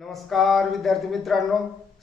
नमस्कार विद्यार्थी मित्रांनो.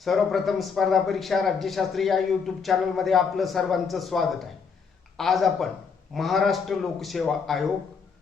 सर्वप्रथम स्पर्धा परीक्षा राज्यशास्त्री या यूट्यूब चॅनलमध्ये आपलं सर्वांचं स्वागत आहे. आज आपण महाराष्ट्र लोकसेवा आयोग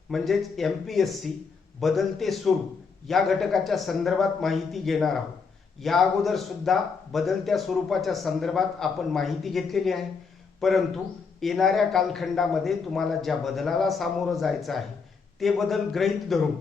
म्हणजेच एम पी एस सी बदलते स्वरूप या घटकाच्या संदर्भात माहिती घेणार आहोत. या अगोदर सुद्धा बदलत्या स्वरूपाच्या संदर्भात आपण माहिती घेतलेली आहे. परंतु येणाऱ्या कालखंडामध्ये तुम्हाला ज्या बदलाला सामोरं जायचं आहे ते बदल ग्रहीत धरून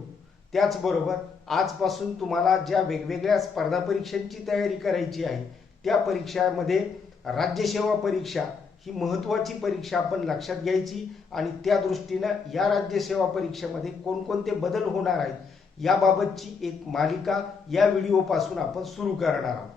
त्याचबरोबर आजपासून तुम्हाला ज्या वेगवेगळ्या स्पर्धा परीक्षांची तयारी करायची आहे त्या परीक्षामध्ये राज्यसेवा परीक्षा ही महत्त्वाची परीक्षा आपण लक्षात घ्यायची आणि त्या दृष्टीनं या राज्यसेवा परीक्षेमध्ये कोणकोणते बदल होणार आहेत याबाबतची एक मालिका या व्हिडिओपासून आपण सुरू करणार आहोत.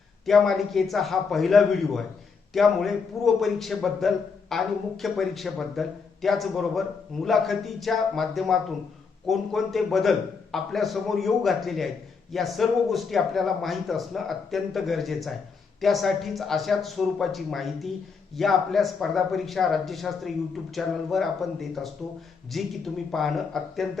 त्या मालिकेचा हा पहिला व्हिडिओ आहे. त्यामुळे पूर्व परीक्षेबद्दल आणि मुख्य परीक्षेबद्दल त्याचबरोबर मुलाखतीच्या माध्यमातून कोणकोणते बदल आपल्यासमोर येऊ घातलेले आहेत या सर्व गोष्टी आपल्याला माहीत असणं अत्यंत गरजेचं आहे. त्यासाठीच अशाच स्वरूपाची माहिती या आपल्या स्पर्धा परीक्षा राज्यशास्त्र यूट्यूब चॅनलवर आपण देत असतो जी की तुम्ही पाहणं अत्यंत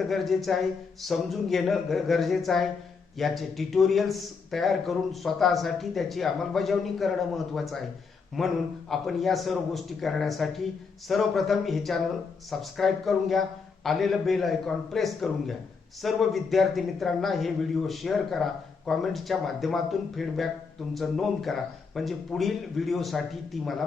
गरजेचं आहे समजून घेणं ग- गरजेचं आहे. याचे ट्युटोरियल्स तयार करून स्वतःसाठी त्याची अंमलबजावणी करणं महत्त्वाचं आहे. म्हणून आपण या सर्व गोष्टी करण्यासाठी सर्वप्रथम हे चॅनल सबस्क्राईब करून घ्या आलेलं बेल आयकॉन प्रेस करून घ्या. सर्व विद्यार्थी मित्रांना हे व्हिडिओ शेअर करा. कॉमेंट्सच्या माध्यमातून फीडबॅक तुमचं नोंद करा. म्हणजे पुढील व्हिडिओसाठी ती मला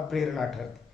प्रेरणा ठरते.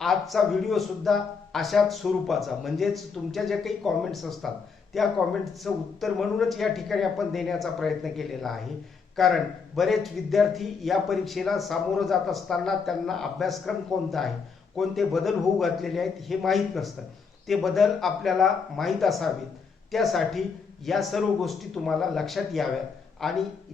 आजचा व्हिडिओ सुद्धा अशाच स्वरूपाचा. म्हणजेच तुमच्या ज्या काही कॉमेंट्स असतात त्या कॉमेंट्सचं उत्तर म्हणूनच या ठिकाणी आपण देण्याचा प्रयत्न केलेला आहे. कारण बरेच विद्यार्थी या परीक्षेला सामोरं जात असताना त्यांना अभ्यासक्रम कोणता आहे? कोणते बदल होऊ घातलेले आहेत हे माहीत नसतं. ते बदल आपल्याला माहीत असावेत. त्यासाठी या सर्व गोष्टी तुम्हाला लक्षात याव्यात. आणि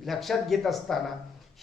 लक्षात घेत असताना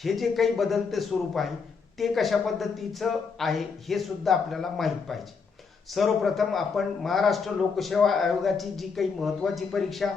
हे जे काही बदलते स्वरूप आहे ते कशा पद्धतीचं आहे हे सुद्धा आपल्याला माहीत पाहिजे. सर्वप्रथम आपण महाराष्ट्र लोकसेवा आयोगाची जी काही महत्त्वाची परीक्षा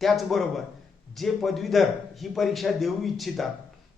त्याचबरोबर जे पदवीधर ही परीक्षा देऊ इच्छितात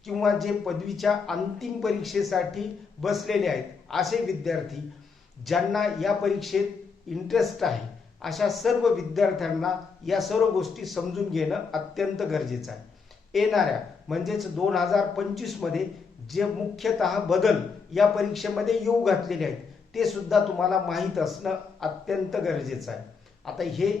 किंवा जे पदवीच्या अंतिम परीक्षेसाठी बसलेले आहेत असे विद्यार्थी ज्यांना या परीक्षेत इंटरेस्ट आहे अशा सर्व विद्यार्थ्यांना या सर्व गोष्टी समजून घेणं अत्यंत गरजेचं आहे. येणाऱ्या म्हणजेच दोन हजार पंचवीसमध्ये जे मुख्यतः बदल या परीक्षेमध्ये येऊ घातलेले आहेत ते सुद्धा तुम्हाला माहीत असणं अत्यंत गरजेचं आहे. आता हे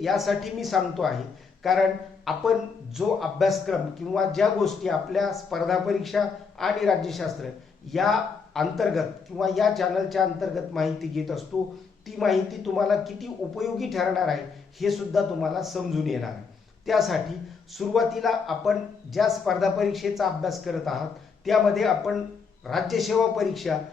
यासाठी मी सांगतो आहे कारण आपण जो अभ्यासक्रम किंवा ज्या गोष्टी आपल्या स्पर्धा परीक्षा आणि राज्यशास्त्र या अंतर्गत किंवा या चॅनलच्या अंतर्गत माहिती घेत असतो ती माहिती तुम्हाला किती उपयोगी ठरणार आहे हे सुद्धा तुम्हाला समजून येणार आहे. त्यासाठी सुरुवातीला आपण ज्या स्पर्धा परीक्षेचा अभ्यास करत आहात त्यामध्ये आपण राज्यसेवा परीक्षा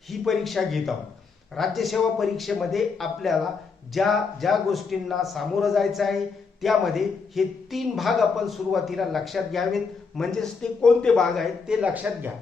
ही परीक्षा घेत आहोत. राज्यसेवा परीक्षेमध्ये आपल्याला ज्या ज्या गोष्टींना सामोरं जायचं आहे त्यामध्ये हे तीन भाग आपण सुरुवातीला लक्षात घ्यावेत. म्हणजेच ते कोणते भाग आहेत ते लक्षात घ्या.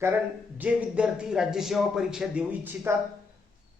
कारण जे विद्यार्थी राज्यसेवा परीक्षा देऊ इच्छितात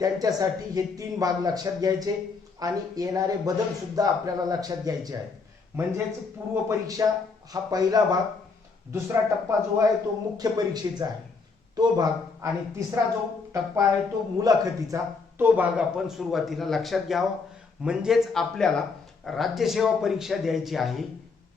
त्यांच्यासाठी हे तीन भाग लक्षात घ्यायचे आणि येणारे बदल सुद्धा आपल्याला लक्षात घ्यायचे आहेत. म्हणजेच पूर्व परीक्षा हा पहिला भाग दुसरा टप्पा जो आहे तो मुख्य परीक्षेचा आहे तो भाग आणि तिसरा जो टप्पा आहे तो मुलाखतीचा तो भाग आपण सुरुवातीला लक्षात घ्यावा. म्हणजेच आपल्याला राज्यसेवा परीक्षा द्यायची आहे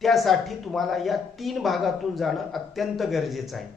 त्यासाठी तुम्हाला या तीन भागातून जाणं अत्यंत गरजेचं आहे.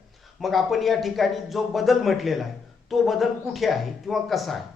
मग आपण या ठिकाणी जो बदल म्हटलेला आहे तो बदल कुठे आहे किंवा कसा आहे?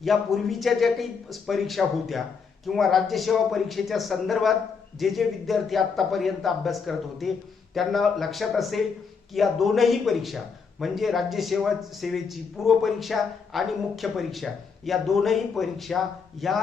या पूर्वीच्या ज्या काही परीक्षा होत्या किंवा राज्यसेवा परीक्षेच्या संदर्भात जे जे विद्यार्थी आतापर्यंत अभ्यास करत होते त्यांना लक्षात असेल की या दोनही परीक्षा म्हणजे राज्यसेवा सेवेची पूर्व परीक्षा आणि मुख्य परीक्षा या दोनही परीक्षा या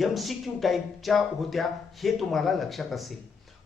एम सी क्यू टाईपच्या होत्या हे तुम्हाला लक्षात असेल.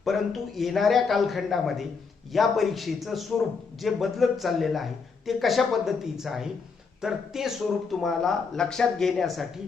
परंतु येणाऱ्या कालखंडामध्ये या परीक्षेचं स्वरूप जे बदलत चाललेलं आहे ते कशा पद्धतीचं आहे? तर ते स्वरूप तुम्हाला लक्षात घेण्यासाठी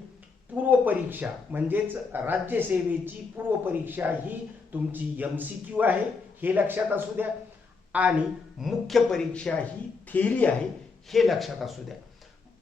पूर्व परीक्षा म्हणजेच राज्यसेवेची पूर्व परीक्षा ही तुमची एम सी क्यू आहे हे लक्षात असू द्या. आणि मुख्य परीक्षा ही थेरी आहे हे लक्षात असू द्या.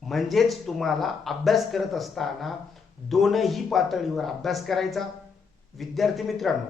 म्हणजेच तुम्हाला अभ्यास करत असताना दोनही पातळीवर अभ्यास करायचा. विद्यार्थी मित्रांनो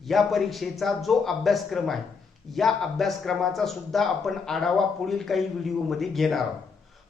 या परीक्षेचा जो अभ्यासक्रम आहे या अभ्यासक्रमाचा सुद्धा आपण आढावा पुढील काही व्हिडिओमध्ये घेणार आहोत.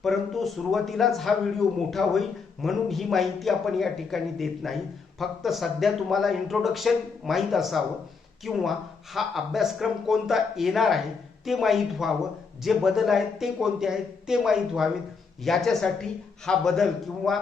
परंतु सुरुवातीलाच हा व्हिडिओ मोठा होईल म्हणून ही माहिती आपण या ठिकाणी देत नाही. फक्त सध्या तुम्हाला इंट्रोडक्शन माहीत असावं किंवा हा अभ्यासक्रम कोणता येणार आहे ते माहीत व्हावं जे बदल आहेत ते कोणते आहेत ते माहीत व्हावेत. याच्यासाठी हा बदल किंवा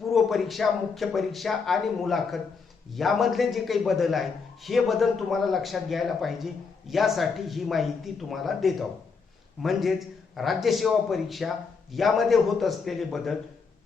पूर्व परीक्षा मुख्य परीक्षा आणि मुलाखत यामधले जे काही बदल आहेत हे बदल तुम्हाला लक्षात घ्यायला पाहिजे. यासाठी ही माहिती तुम्हाला देत आहोत. म्हणजेच राज्यसेवा परीक्षा यामध्ये होत असलेले बदल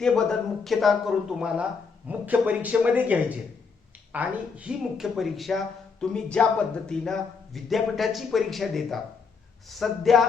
ते बदल मुख्यतः करून तुम्हाला मुख्य परीक्षेमध्ये घ्यायचे. आणि ही मुख्य परीक्षा तुम्ही ज्या पद्धतीनं विद्यापीठाची परीक्षा देता सध्या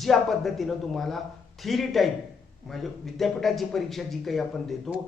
ज्या पद्धतीनं तुम्हाला थिअरी टाईप म्हणजे विद्यापीठाची परीक्षा जी काही आपण देतो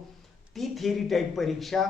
ती थिअरी टाईप परीक्षा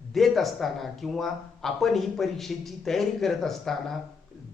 देत असताना किंवा आपण ही परीक्षेची तयारी करत असताना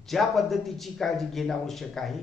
ज्या पद्धतीची काळजी घेणं आवश्यक आहे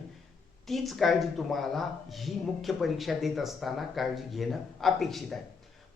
तीच काळजी तुम्हाला ही मुख्य परीक्षा देत असताना काळजी घेणं अपेक्षित आहे.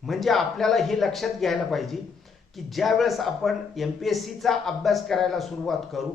म्हणजे आपल्याला हे लक्षात घ्यायला पाहिजे की ज्या वेळेस आपण एम पी एस सीचा अभ्यास करायला सुरुवात करू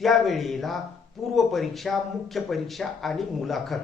त्यावेळेला पूर्व परीक्षा मुख्य परीक्षा आणि मुलाखत.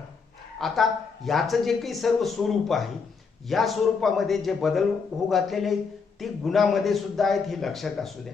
आता याचं जे काही सर्व स्वरूप आहे या स्वरूपामध्ये जे बदल हो घातलेले आहेत ते गुणामध्ये सुद्धा आहेत हे लक्षात असू द्या.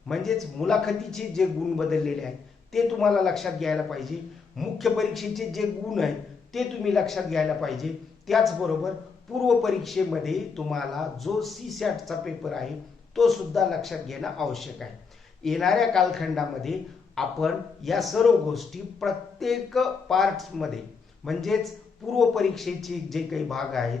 म्हणजेच मुलाखतीचे जे गुण बदललेले आहेत ते तुम्हाला लक्षात घ्यायला पाहिजे. मुख्य परीक्षेचे जे गुण आहेत ते तुम्ही लक्षात घ्यायला पाहिजे. त्याचबरोबर पूर्व परीक्षेमध्ये तुम्हाला जो सी सॅटचा पेपर आहे तो सुद्धा लक्षात घेणं आवश्यक आहे. येणाऱ्या कालखंडामध्ये आपण या सर्व गोष्टी प्रत्येक पार्ट्समध्ये म्हणजेच पूर्व परीक्षेचे जे काही भाग आहेत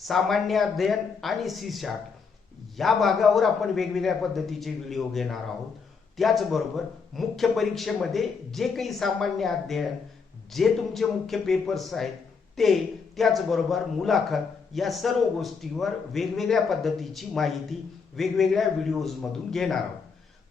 सामान्य अध्ययन आणि सी सॅट या भागावर आपण वेगवेगळ्या पद्धतीचे व्हिडिओ घेणार आहोत. त्याचबरोबर मुख्य परीक्षेमध्ये जे काही सामान्य अध्ययन जे तुमचे मुख्य पेपर्स आहेत ते त्याचबरोबर मुलाखत या सर्व गोष्टीवर वेगवेगळ्या पद्धतीची माहिती वेगवेगळ्या व्हिडिओजमधून घेणार आहोत.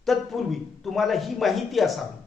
तत्पूर्वी तुम्हाला ही माहिती असावी.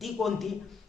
ती कोणती?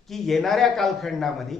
की येणाऱ्या कालखंडामध्ये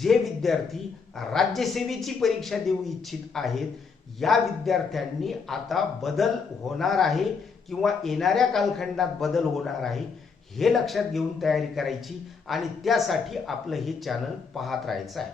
जे विद्यार्थी राज्यसेवेची परीक्षा देऊ इच्छित आहेत या विद्यार्थ्यांनी आता बदल होणार आहे किंवा येणाऱ्या कालखंडात बदल होणार आहे हे लक्षात घेऊन तयारी करायची आणि त्यासाठी आपलं हे चॅनल पाहत राहायचं आहे.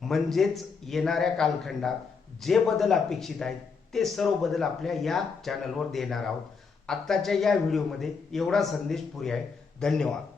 म्हणजेच येणाऱ्या कालखंडात जे बदल अपेक्षित आहेत ते सर्व बदल आपल्या या चॅनलवर देणार आहोत. आत्ताच्या या व्हिडिओमध्ये एवढा संदेश पुरे आहे. धन्यवाद.